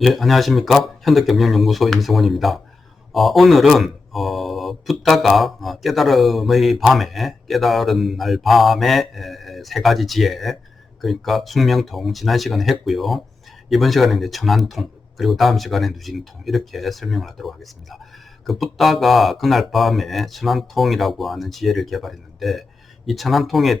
예, 안녕하십니까. 현대경영연구소 임승원입니다. 어, 오늘은, 어, 붓다가 어, 깨달음의 밤에, 깨달은 날 밤에 에, 세 가지 지혜, 그러니까 숙명통, 지난 시간에 했고요. 이번 시간에 이제 천안통, 그리고 다음 시간에 누진통, 이렇게 설명을 하도록 하겠습니다. 그 붓다가 그날 밤에 천안통이라고 하는 지혜를 개발했는데, 이 천안통에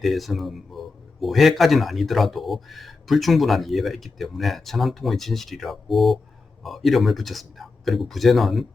대해서는 뭐, 오해까지는 아니더라도 불충분한 이해가 있기 때문에 천안통의 진실이라고 어, 이름을 붙였습니다. 그리고 부제는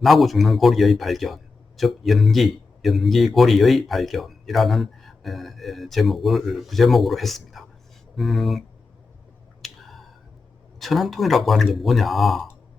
나고 죽는 고리의 발견, 즉 연기, 연기 고리의 발견이라는 에, 에, 제목을 부제목으로 했습니다. 음, 천안통이라고 하는 게 뭐냐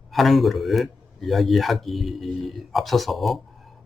하는 것을 이야기하기 앞서서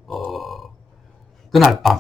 어, 그날 밤,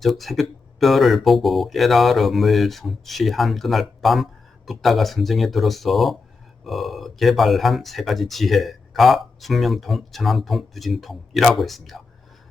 즉 새벽별을 보고 깨달음을 성취한 그날 밤 붓다가 선정에 들어서 어, 개발한 세 가지 지혜가 숙명통, 전환통, 누진통이라고 했습니다.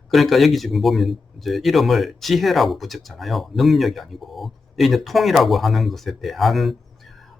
그러니까 여기 지금 보면 이제 이름을 지혜라고 붙였잖아요. 능력이 아니고. 이제 통이라고 하는 것에 대한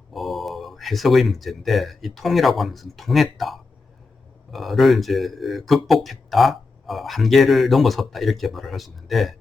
어, 해석의 문제인데 이 통이라고 하는 것은 통했다를 이제 극복했다, 어, 한계를 넘어섰다. 이렇게 말을 할 수 있는데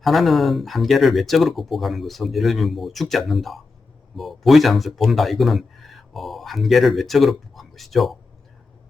하나는 한계를 외적으로 극복하는 것은 예를 들면 뭐 죽지 않는다, 뭐 보이지 않는 것을 본다. 이거는 어, 한계를 외적으로 극복한 것이죠.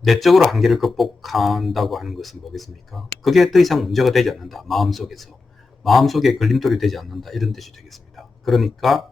내적으로 한계를 극복한다고 하는 것은 뭐겠습니까? 그게 더 이상 문제가 되지 않는다. 마음속에서. 마음속에 걸림돌이 되지 않는다. 이런 뜻이 되겠습니다. 그러니까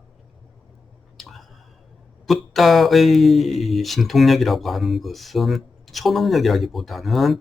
붓다의 신통력이라고 하는 것은 초능력이라기보다는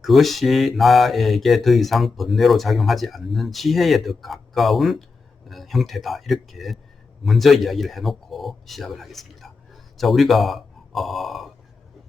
그것이 나에게 더 이상 번뇌로 작용하지 않는 지혜에 더 가까운 어, 형태다. 이렇게 먼저 이야기를 해놓고 시작을 하겠습니다. 자, 우리가 어,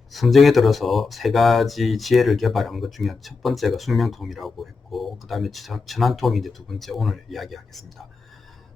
선정에 들어서 세 가지 지혜를 개발한 것 중에 첫 번째가 숙명통이라고 했고 그 다음에 천안통이 이제 두 번째 오늘 이야기하겠습니다.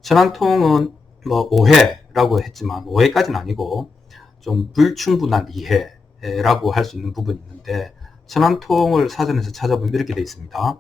천안통은 뭐 오해라고 했지만 오해까지는 아니고 좀 불충분한 이해라고 할 수 있는 부분이 있는데 천안통을 사전에서 찾아보면 이렇게 되어 있습니다.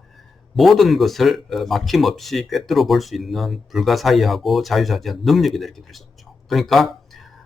모든 것을 어, 막힘없이 꿰뚫어 볼 수 있는 불가사의하고 자유자재한 능력이 이렇게 될 수 있죠. 그러니까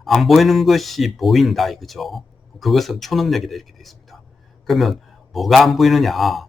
안 보이는 것이 보인다 이거죠. 그것은 초능력이다 이렇게 되어 있습니다. 그러면 뭐가 안 보이느냐?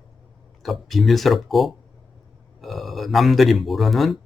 그러니까 비밀스럽고 어, 남들이 모르는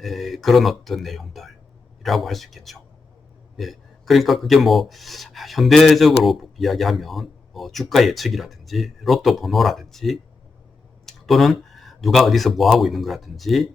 에, 그런 어떤 내용들이라고 할 수 있겠죠. 예. 그러니까 그게 뭐 현대적으로 이야기하면 뭐 주가 예측이라든지 로또 번호라든지 또는 누가 어디서 뭐 하고 있는 거라든지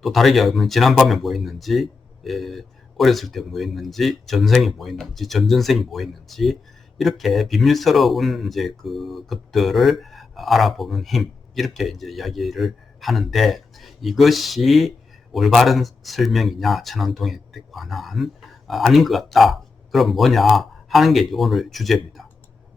또 다르게 하면 지난밤에 뭐 했는지 예, 어렸을 때 뭐 했는지 전생에 뭐 했는지 전전생이 뭐 했는지 이렇게 비밀스러운 이제 그 것들을 알아보는 힘 이렇게 이제 이야기를 하는데 이것이 올바른 설명이냐 천안통에 관한 아, 아닌 것 같다. 그럼 뭐냐 하는 게 오늘 주제입니다.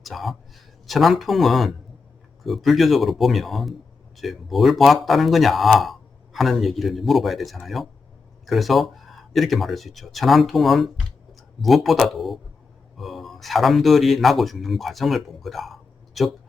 자, 천안통은 그 불교적으로 보면 이제 뭘 보았다는 거냐 하는 얘기를 물어봐야 되잖아요. 그래서 이렇게 말할 수 있죠. 천안통은 무엇보다도 어, 사람들이 나고 죽는 과정을 본 거다. 즉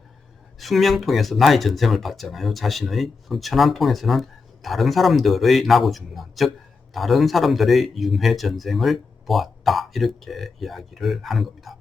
숙명통에서 나의 전생을 봤잖아요. 자신의. 그럼 천안통에서는 다른 사람들의 나고 죽는, 즉 다른 사람들의 윤회 전생을 보았다. 이렇게 이야기를 하는 겁니다.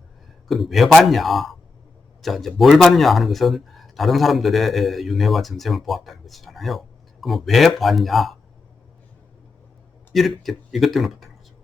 그럼 왜 봤냐? 자, 이제 뭘 봤냐 하는 것은 다른 사람들의 윤회와 전생을 보았다는 것이잖아요. 그러면 왜 봤냐? 이렇게 이것 때문에 봤다는 거죠.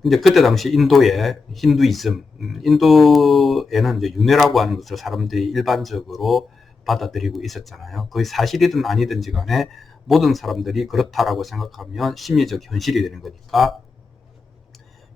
근데 그때 당시 인도의 힌두이즘, 음, 인도에는 이제 윤회라고 하는 것을 사람들이 일반적으로 받아들이고 있었잖아요. 그게 사실이든 아니든지 간에 모든 사람들이 그렇다라고 생각하면 심리적 현실이 되는 거니까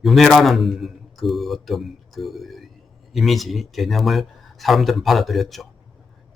윤회라는 그 어떤 그 이미지, 개념을 사람들은 받아들였죠.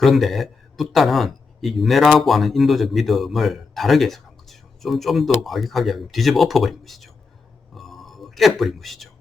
그런데 붓다는 이 윤회라고 하는 인도적 믿음을 다르게 해석한 거죠. 좀, 좀 더 과격하게 하면 뒤집어 엎어버린 것이죠. 어, 깨버린 것이죠.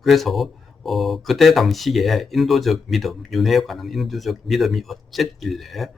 그래서, 어, 그때 당시에 인도적 믿음, 윤회에 관한 인도적 믿음이 어쨌길래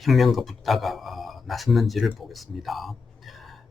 혁명가 붓다가 아, 나섰는지를 보겠습니다.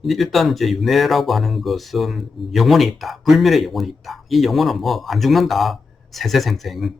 일단 이제 윤회라고 하는 것은 영혼이 있다. 불멸의 영혼이 있다. 이 영혼은 뭐 안 죽는다. 세세생생.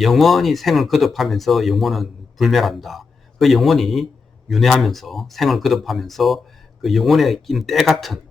영원히 생을 거듭하면서 영혼은 불멸한다. 그 영혼이 윤회하면서 생을 거듭하면서 그 영혼에 낀 때 같은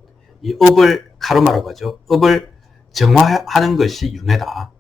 이 업을 카르마라고 하죠. 업을 정화하는 것이 윤회다.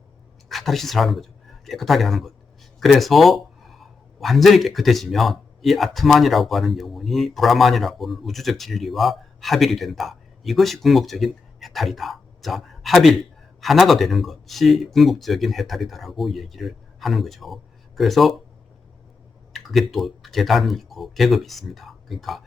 카타르시스를 하는 거죠. 깨끗하게 하는 것. 그래서 완전히 깨끗해지면 이 아트만이라고 하는 영혼이 브라만이라고 하는 우주적 진리와 합일이 된다. 이것이 궁극적인 해탈이다. 자, 합일, 하나가 되는 것이 궁극적인 해탈이다라고 얘기를 하는 거죠. 그래서 그게 또 계단이 있고 계급이 있습니다. 그러니까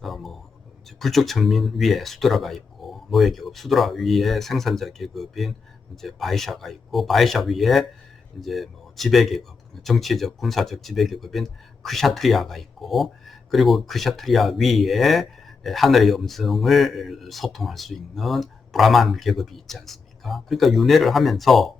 어 뭐 불족 천민 위에 수드라가 있고 노예 계급, 수드라 위에 생산자 계급인 이제 바이샤가 있고 바이샤 위에 이제 뭐 지배 계급, 정치적 군사적 지배 계급인 크샤트리아가 있고 그리고 크샤트리아 위에 하늘의 음성을 소통할 수 있는 브라만 계급이 있지 않습니까? 그러니까 윤회를 하면서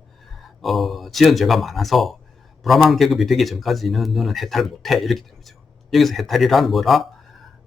어, 지은 죄가 많아서 브라만 계급이 되기 전까지는 너는 해탈 못해 이렇게 되는 거죠. 여기서 해탈이란 뭐라?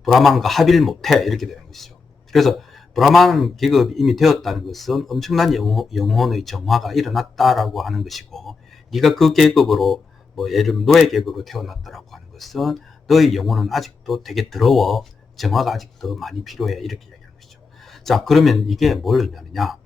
브라만과 합일 못해 이렇게 되는 것이죠. 그래서 브라만 계급이 이미 되었다는 것은 엄청난 영혼, 의 정화가 일어났다라고 하는 것이고 네가 그 계급으로 뭐 예를 들면 노예 계급으로 태어났다라고 하는 것은 너의 영혼은 아직도 되게 더러워 정화가 아직 더 많이 필요해 이렇게 이야기하는 것이죠. 자 그러면 이게 뭘 의미하느냐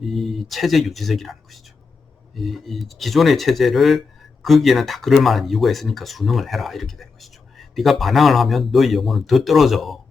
이 체제 유지적이라는 것이죠. 이, 이 기존의 체제를 거기에는 다 그럴 만한 이유가 있으니까 순응을 해라 이렇게 되는 것이죠. 네가 반항을 하면 너의 영혼은 더 떨어져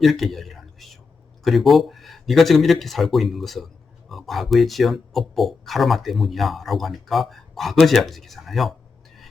이렇게 이야기를 하는 것이죠. 그리고 네가 지금 이렇게 살고 있는 것은 어, 과거에 지은 업보 카르마 때문이야 라고 하니까 과거 제약적이잖아요.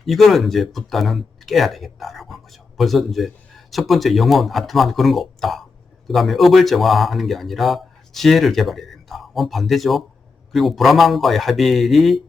이거를 이제 붓다는 깨야 되겠다라고 한 거죠. 벌써 이제 첫 번째 영혼, 아트만 그런 거 없다. 그 다음에 업을 정화하는 게 아니라 지혜를 개발해야 된다. 원 반대죠. 그리고 브라만과의 합일이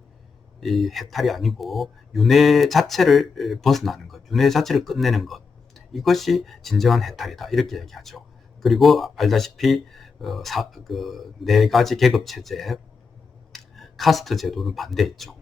해탈이 아니고 윤회 자체를 벗어나는 것, 윤회 자체를 끝내는 것. 이것이 진정한 해탈이다. 이렇게 얘기하죠. 그리고 알다시피 어, 사, 그, 네 가지 계급 체제, 카스트 제도는 반대했죠.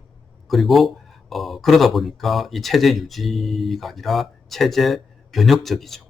그리고 어, 그러다 보니까 이 체제 유지가 아니라 체제 변혁적이죠.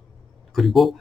그리고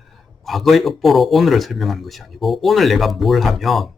과거의 업보로 오늘을 설명하는 것이 아니고 오늘 내가 뭘 하면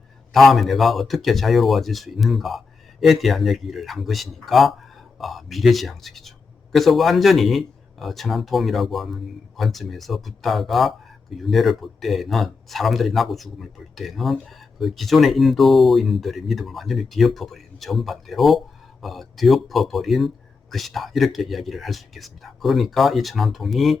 다음에 내가 어떻게 자유로워질 수 있는가에 대한 얘기를 한 것이니까 어, 미래지향적이죠. 그래서 완전히 어, 천안통이라고 하는 관점에서 붓다가 그 윤회를 볼 때에는 사람들이 나고 죽음을 볼 때는 그 기존의 인도인들의 믿음을 완전히 뒤엎어버린 정반대로 어, 뒤엎어버린 것이다. 이렇게 이야기를 할 수 있겠습니다. 그러니까 이 천안통이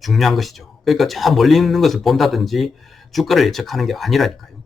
중요한 것이죠. 그러니까 저 멀리 있는 것을 본다든지 주가를 예측하는 게 아니라니까요.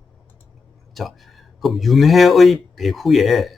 자, 그럼 윤회의 배후에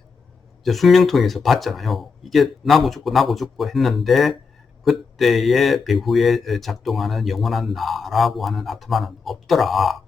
숙명통에서 봤잖아요. 이게 나고 죽고 나고 죽고 했는데 그때의 배후에 작동하는 영원한 나라고 하는 아트마는 없더라.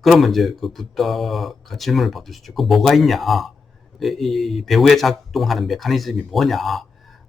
그러면 이제 그 붓다가 질문을 받을 수 있죠. 그 뭐가 있냐? 이 배후에 작동하는 메커니즘이 뭐냐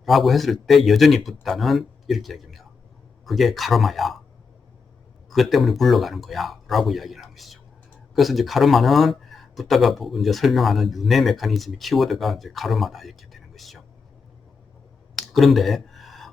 라고 했을 때 여전히 붓다는 이렇게 얘기합니다. 그게 카르마야. 그것 때문에 굴러가는 거야. 라고 이야기를 하는 것이죠. 그래서 이제 카르마는 붓다가 이제 설명하는 윤회 메커니즘의 키워드가 이제 카르마다 이렇게 되는 것이죠. 그런데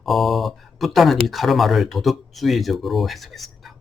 어, 붓다는 이 카르마를 도덕주의적으로 해석했습니다.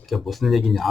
그게 무슨 얘기냐?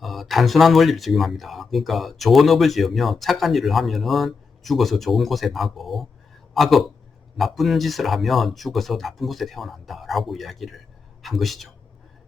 어, 단순한 원리를 적용합니다. 그러니까 좋은 업을 지으면 착한 일을 하면은 죽어서 좋은 곳에 나고 악업, 나쁜 짓을 하면 죽어서 나쁜 곳에 태어난다라고 이야기를 한 것이죠.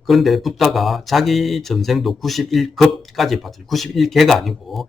그런데 붓다가 자기 전생도 91급까지 받을 91개가 아니고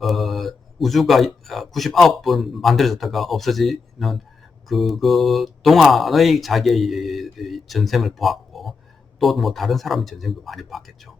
어, 우주가 99번 어, 만들어졌다가 없어지는 그, 그 동안의 자기의 전생을 보았고 또 뭐 다른 사람의 전생도 많이 봤겠죠.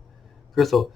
그래서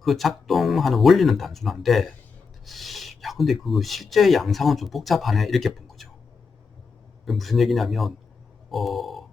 그 작동하는 원리는 단순한데 야 근데 그 실제 양상은 좀 복잡하네 이렇게 본. 무슨 얘기냐면 어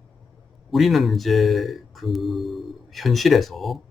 우리는 이제 그 현실에서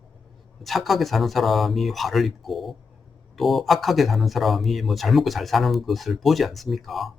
착하게 사는 사람이 화를 입고 또 악하게 사는 사람이 뭐 잘 먹고 잘 사는 것을 보지 않습니까?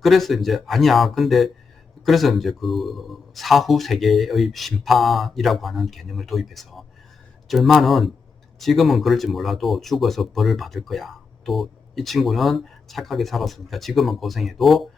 그래서 이제 아니야. 근데 그래서 이제 그 사후 세계의 심판이라고 하는 개념을 도입해서 절만은 지금은 그럴지 몰라도 죽어서 벌을 받을 거야. 또 이 친구는 착하게 살았으니까 지금은 고생해도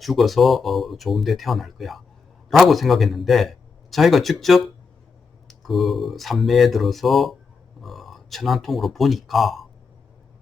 죽어서 어, 좋은데 태어날 거야. 라고 생각했는데 자기가 직접 그 산매에 들어서 어, 천안통으로 보니까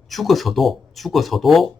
죽어서도 죽어서도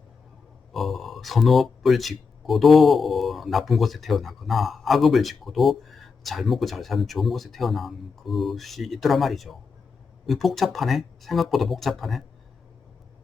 어, 선업을 짓고도 어, 나쁜 곳에 태어나거나 악업을 짓고도 잘 먹고 잘 사는 좋은 곳에 태어난 것이 있더란 말이죠. 복잡하네? 생각보다 복잡하네?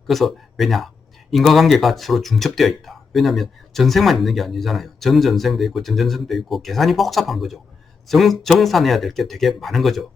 그래서 왜냐? 인과관계가 서로 중첩되어 있다. 왜냐하면 전생만 있는 게 아니잖아요. 전전생도 있고 전전생도 있고 계산이 복잡한 거죠. 정, 정산해야 될 게 되게 많은 거죠.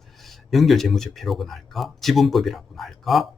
연결 재무제표라고나 할까? 지분법이라고나 할까?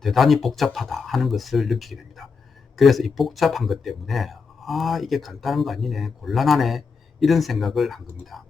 대단히 복잡하다 하는 것을 느끼게 됩니다. 그래서 이 복잡한 것 때문에 아 이게 간단한 거 아니네 곤란하네 이런 생각을 한 겁니다.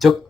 즉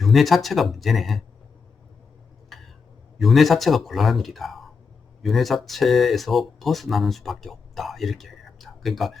윤회 자체가 문제네. 윤회 자체가 곤란한 일이다. 윤회 자체에서 벗어나는 수밖에 없다. 이렇게. 그러니까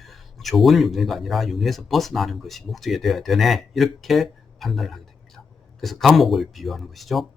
좋은 윤회가 아니라 윤회에서 벗어나는 것이 목적이 되어야 되네. 이렇게 판단을 하게 됩니다. 그래서 감옥을 비유하는 것이죠.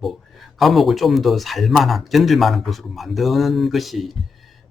뭐 감옥을 좀 더 살만한, 견딜만한 곳으로 만드는 것이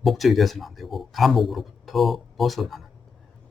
목적이 되어서는 안 되고 감옥으로부터 벗어나는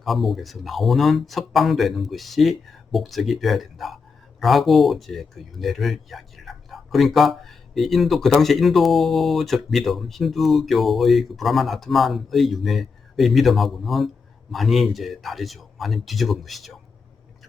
감옥에서 나오는 석방되는 것이 목적이 되어야 된다. 라고 이제 그 윤회를 이야기를 합니다. 그러니까 인도 그 당시 인도적 믿음, 힌두교의 그 브라만 아트만의 윤회의 믿음하고는 많이 이제 다르죠. 많이 뒤집은 것이죠.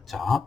자,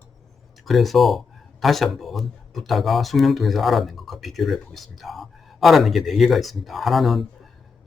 그래서 다시 한번 붓다가 숙명 통해서 알아낸 것과 비교를 해보겠습니다. 알아낸 게 네 개가 있습니다. 하나는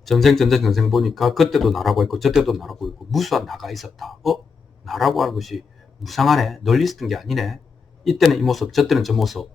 전생, 전생, 전생 보니까 그때도 나라고 했고 저때도 나라고 했고 무수한 나가 있었다. 어? 나라고 하는 것이 무상하네. 널리 있었던 게 아니네. 이때는 이 모습, 저때는 저 모습.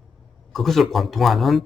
그것을 관통하는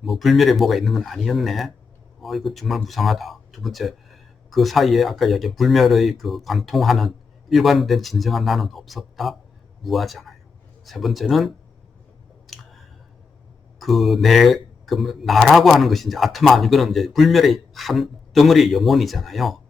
뭐 불멸에 뭐가 있는 건 아니었네. 어, 이거 정말 무상하다. 두 번째, 그 사이에 아까 이야기한 불멸의 그 관통하는 일관된 진정한 나는 없었다. 무하잖아요. 세 번째는 그 내, 그 나라고 하는 것이 이제 아트만, 이거는 이제 불멸의 한 덩어리 영혼이잖아요.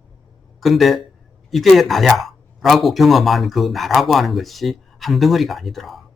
근데 이게 나냐? 라고 경험한 그 나라고 하는 것이 한 덩어리가 아니더라.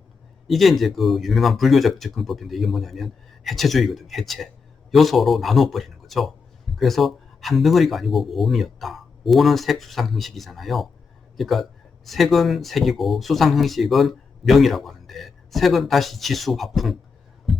이게 이제 그 유명한 불교적 접근법인데 이게 뭐냐면 해체주의거든, 해체. 요소로 나눠 버리는 거죠. 그래서 한 덩어리가 아니고 오음이었다. 오는 색 수상 형식이잖아요. 그러니까 색은 색이고 수상 형식은 명이라고 하는데 색은 다시 지수, 화풍,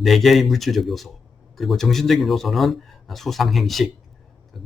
네 개의 물질적 요소, 그리고 정신적인 요소는 수상 형식,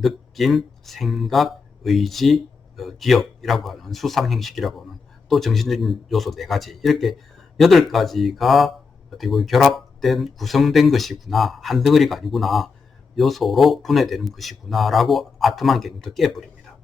느낌, 생각, 의지, 어, 기억이라고 하는 수상 형식이라고 하는 또 정신적인 요소 네 가지 이렇게 여덟 가지가 어떻게 보면 결합된 구성된 것이구나 한 덩어리가 아니구나 요소로 분해되는 것이구나라고 아트만 개념도 깨버립니다.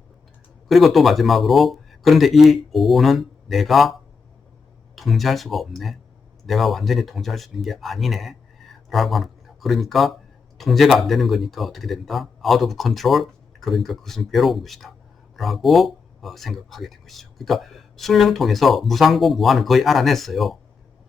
그리고 또 마지막으로 그런데 이 오는 내가 통제할 수가 없네. 내가 완전히 통제할 수 있는 게 아니네. 라고 하는 겁니다. 그러니까 통제가 안 되는 거니까 어떻게 된다? out of control. 그러니까 그것은 괴로운 것이다. 라고 어, 생각하게 된 것이죠. 그러니까 숙명통에서 무상고 무한을 거의 알아냈어요.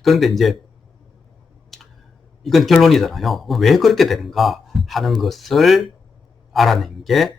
그런데 이제 이건 결론이잖아요. 왜 그렇게 되는가 하는 것을 알아낸 게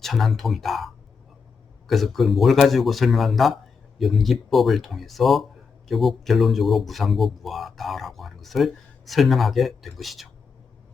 천안통이다. 그래서 그걸 뭘 가지고 설명한다? 연기법을 통해서 결국 결론적으로 무상고 무하다라고 하는 것을 설명하게 된 것이죠.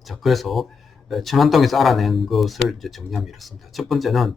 자, 그래서 천안통에서 알아낸 것을 이제 정리하면 이렇습니다. 첫 번째는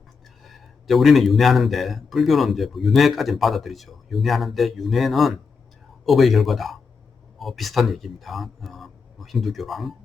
이제 우리는 윤회하는데 불교는 이제 뭐 윤회까지는 받아들이죠. 윤회하는데 윤회는 업의 결과다. 어, 비슷한 얘기입니다. 어, 뭐 힌두교랑.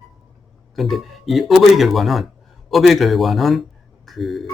그런데 이 업의 결과는 업의 결과는 그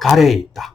가래에 있다.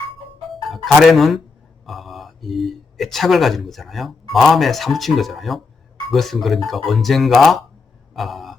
가래는 어, 이 애착을 가진 거잖아요. 마음에 사무친 거잖아요. 그것은 그러니까 언젠가 아,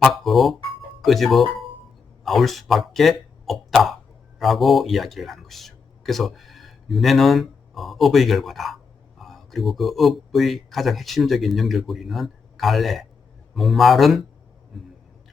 밖으로 끄집어 나올 수밖에 없다라고 이야기를 하는 것이죠. 그래서 윤회는 어, 업의 결과다. 아, 그리고 그 업의 가장 핵심적인 연결고리는 갈래, 목마른 음,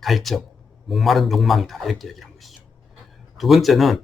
갈증, 목마른 욕망이다 이렇게 얘기를 한 것이죠. 두 번째는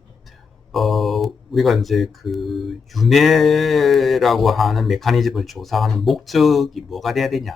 어, 우리가 이제 그 윤회라고 하는 메커니즘을 조사하는 목적이 뭐가 돼야 되냐.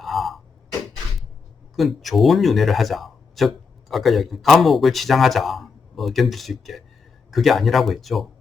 그건 좋은 윤회를 하자. 즉, 아까 얘기한 감옥을 치장하자. 뭐 견딜 수 있게. 그게 아니라고 했죠.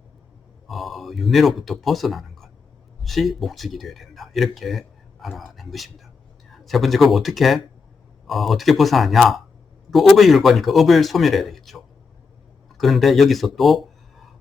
어, 윤회로부터 벗어나는 것이 목적이 되어야 된다. 이렇게 알아낸 것입니다. 세 번째, 그럼 어떻게, 어, 어떻게 벗어나냐? 그 업의 결과니까 업을 소멸해야 되겠죠. 그런데 여기서 또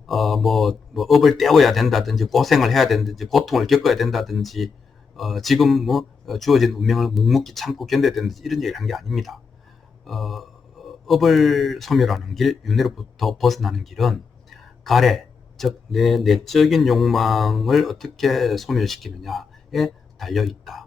어, 뭐, 뭐, 업을 떼어야 된다든지, 고생을 해야 된다든지, 고통을 겪어야 된다든지, 어, 지금 뭐, 어, 주어진 운명을 묵묵히 참고 견뎌야 된다든지, 이런 얘기를 한 게 아닙니다. 어, 업을 소멸하는 길, 윤회로부터 벗어나는 길은 가래, 즉, 내 내적인 욕망을 어떻게 소멸시키느냐에 달려 있다.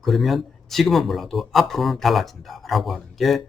그러면 지금은 몰라도 앞으로는 달라진다. 라고 하는 게,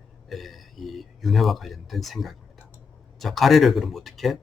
이 윤회와 관련된 생각입니다. 자, 가래를 그럼 어떻게?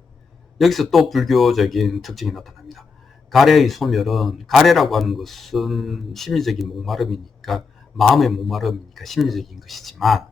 여기서 또 불교적인 특징이 나타납니다. 가래의 소멸은 가래라고 하는 것은 심리적인 목마름이니까 마음의 목마름이니까 심리적인 것이지만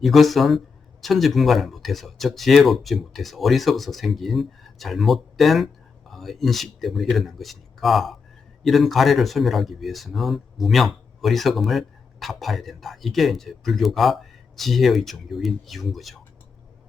이것은 천지분간을 못해서 즉 지혜롭지 못해서 어리석어서 생긴 잘못된 어, 인식 때문에 일어난 것이니까 이런 가래를 소멸하기 위해서는 무명, 어리석음을 타파해야 된다. 이게 이제 불교가 지혜의 종교인 이유인 거죠.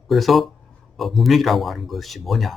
그래서 어, 무명이라고 하는 것이 뭐냐?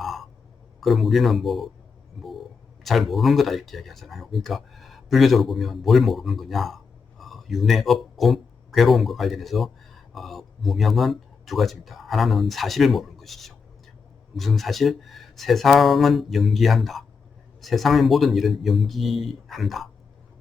그럼 우리는 뭐 뭐 잘 모르는 거다 이렇게 이야기하잖아요. 그러니까 불교적으로 보면 뭘 모르는 거냐? 어, 윤회, 업, 곰, 괴로움과 관련해서 어, 무명은 두 가지입니다. 하나는 사실을 모르는 것이죠. 무슨 사실? 세상은 연기한다. 세상의 모든 일은 연기한다.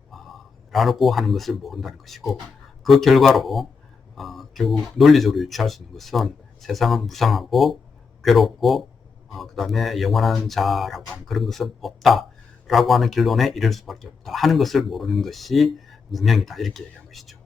어, 라고 하는 것을 모른다는 것이고 그 결과로 어, 결국 논리적으로 유추할 수 있는 것은 세상은 무상하고 괴롭고 어, 그 다음에 영원한 자라고 하는 그런 것은 없다라고 하는 결론에 이를 수밖에 없다 하는 것을 모르는 것이 무명이다 이렇게 얘기한 것이죠.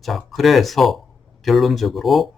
자 그래서 결론적으로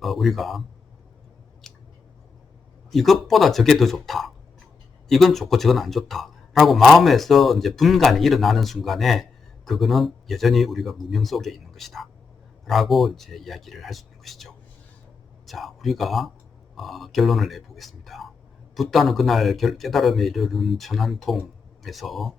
어, 우리가 이것보다 저게 더 좋다. 이건 좋고 저건 안 좋다. 라고 마음에서 이제 분간이 일어나는 순간에 그거는 여전히 우리가 무명 속에 있는 것이다. 라고 이제 이야기를 할 수 있는 것이죠. 자, 우리가 어, 결론을 내보겠습니다. 붓다는 그날 결- 깨달음에 이르는 천안통에서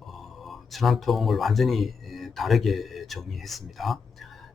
어, 천안통을 완전히 에, 다르게 정의했습니다.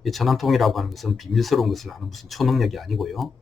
이 천안통이라고 하는 것은 비밀스러운 것을 아는 무슨 초능력이 아니고요.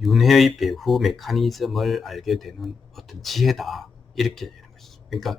윤회의 배후 메커니즘을 알게 되는 어떤 지혜다. 이렇게 이런 것이죠. 그러니까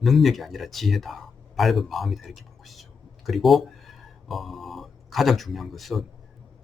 능력이 아니라 지혜다. 밝은 마음이다. 이렇게 본 것이죠. 그리고 어, 가장 중요한 것은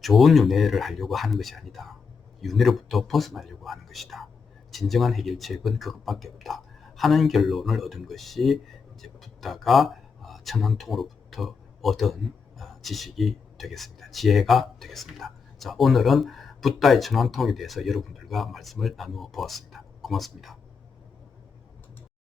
좋은 윤회를 하려고 하는 것이 아니다. 윤회로부터 벗어나려고 하는 것이다. 진정한 해결책은 그것밖에 없다. 하는 결론을 얻은 것이 이제 붓다가 어, 천왕통으로부터 얻은 어, 지식이 되겠습니다. 지혜가 되겠습니다. 자, 오늘은 붓다의 천왕통에 대해서 여러분들과 말씀을 나누어 보았습니다. 고맙습니다.